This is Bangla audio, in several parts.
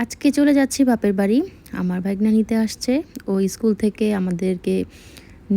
আজকে চলে যাচ্ছি বাপের বাড়ি। আমার ভাগনা নিতে আসছে। ও স্কুল থেকে আমাদেরকে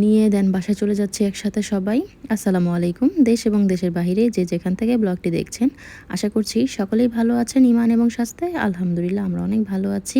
নিয়ে দেন বাসায় চলে যাচ্ছে একসাথে সবাই। আসসালামু আলাইকুম, দেশ এবং দেশের বাইরে যে যেখান থেকে ব্লগটি দেখছেন, আশা করছি সকলেই ভালো আছেন ইমান এবং স্বাস্থ্যে। আলহামদুলিল্লাহ, আমরা অনেক ভালো আছি।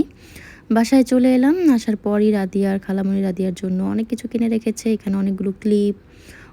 বাসায় চলে এলাম, আসার পরই রাদিয়ার, খালামণি রাদিয়ার জন্য অনেক কিছু কিনে রেখেছে। এখানে অনেকগুলো ক্লিপ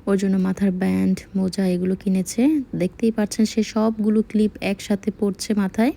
ওর জন্য মাথার ব্যান্ড মোজা এগুলো কিনেছে দেখতেই পাচ্ছেন সে সবগুলো ক্লিপ একসাথে পড়ছে মাথায়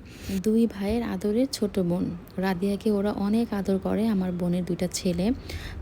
দুই ভাইয়ের আদরের ছোট বোন রাদিয়াকে ওরা অনেক আদর করে আমার বোনের দুইটা ছেলে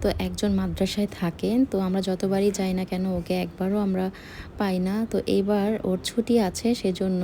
তো একজন মাদ্রাসায় থাকেন তো আমরা যতবারই যাই না কেন ওকে একবারও আমরা পাই না তো এইবার ওর ছুটি আছে সেজন্য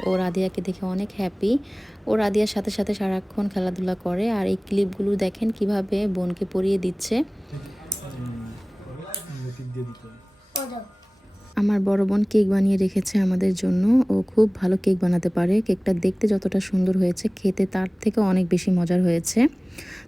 ও রাদিয়াকে দেখে অনেক হ্যাপি ও রাদিয়ার সাথে সাথে সারাক্ষণ খেলাধুলা করে আর এই ক্লিপগুলো দেখেন কীভাবে বোনকে পরিয়ে দিচ্ছে আমার বড় বোন কেক বানিয়ে রেখেছে আমাদের জন্য। ও খুব ভালো কেক বানাতে পারে। কেকটা দেখতে যতটা সুন্দর হয়েছে খেতে তার থেকে অনেক বেশি মজার হয়েছে।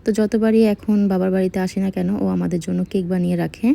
তো যতবারই এখন বাবার বাড়িতে আসি না কেন ও আমাদের জন্য কেক বানিয়ে রাখে।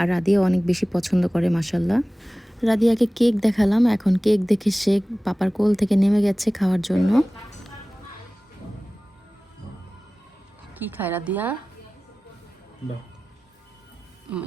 আর রাদিয়া অনেক বেশি পছন্দ করে মাসাল্লাহ রাদিয়াকে কেক দেখালাম। এখন কেক দেখে সে পাপার কোল থেকে নেমে গেছে খাওয়ার জন্য। কি খায় রাদিয়া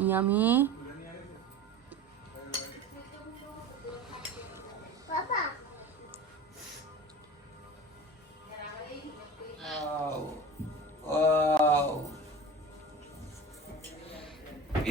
ইয়ামি?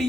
এই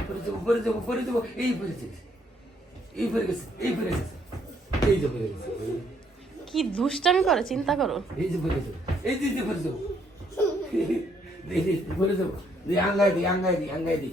উপরে যাব উপরে যাব উপরে যাব এই উপরে গেছে এই উপরে গেছে এই উপরে গেছে। এই যে উপরে গেছে। কি দুষ্টামি করে চিন্তা করো এই যে উপরে এই যে উপরে যাব। দে দে উপরে যাব। দে আঙ্গাই দি আঙ্গাই দি আঙ্গাই দি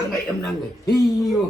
আঙ্গাই এমন আঙ্গাই হিও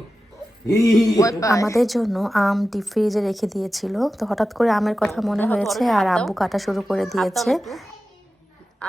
হি ভয় পায়। আমাদের জন্য আম ডিপ ফ্রিজে রেখে দিয়েছিল। তো হঠাৎ করে আমের কথা মনে হয়েছে আর আব্বু কাটা শুরু করে দিয়েছে।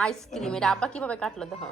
আইসক্রিম এটা আব্বা কীভাবে কাটলো দেখো।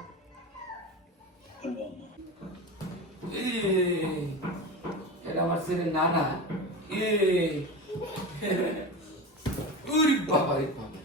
এটা আমার ছেলে নানা এ উরি বাবা রে বাবা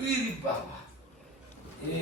উরি বাবা এ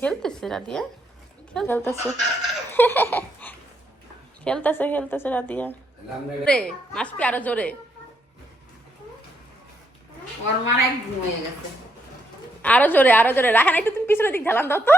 খেলতেছে রাদিয়া খেলতেছে খেলতেছে খেলতেছে রাদিয়া রে মাসপি আরও জোরে। ওর মারা এক ঘুমিয়ে গেছে। আরও জোরে আরও জোরে। রাখা একটু তুমি পিছনের দিক ঢালান দাও তো।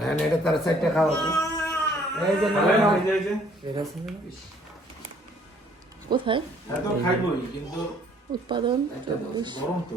রান্না এটা তার সাইডটা খাওয়া তো এই যে নানা এটা কোথায়? এত খাইবই কিন্তু উৎপাদন গরম তো।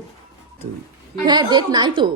হ্যাঁ ডেট নাই তো।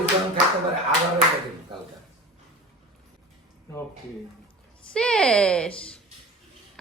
আর দুজন খেতে পারে আবার হয়ে যাবে কালকে। ওকে। শেষ।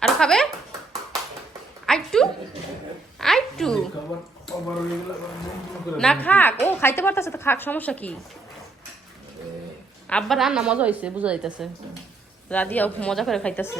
আর খাবে? আইটু আইটু না খাক ও খাইতে পারতেছে তো খাক সমস্যা কি? আব্বা রান্না মজা হয়েছে বুঝা যাইতেছে। রাদিয়া মজা করে খাইতেছে।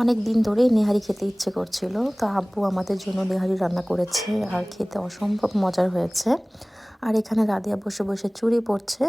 অনেক দিন ধরে নেহারি খেতে ইচ্ছে করছিল তো আব্বু আমাদের জন্য নেহারি রান্না করেছে আর খেতে অসম্ভব মজার হয়েছে। আর এখানে রাদিয়া বসে বসে চুড়ি পরছে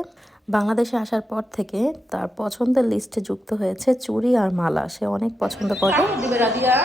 বাংলাদেশে আসার পর থেকে তার পছন্দের লিস্টে যুক্ত হয়েছে চুড়ি আর মালা। সে অনেক পছন্দ করে। রাদিয়া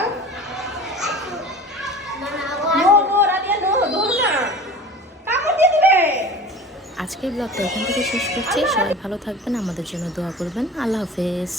আজকের ব্লগটা এখান থেকে শেষ করছি। সবাই ভালো থাকবেন আমাদের জন্য দোয়া করবেন। আল্লাহ হাফেজ।